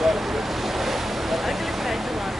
Olha aquele prédio lá.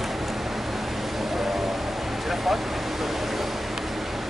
Tira foto. Né?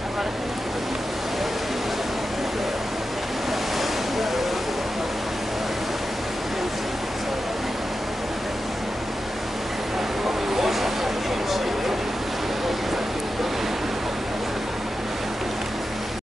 Agora tem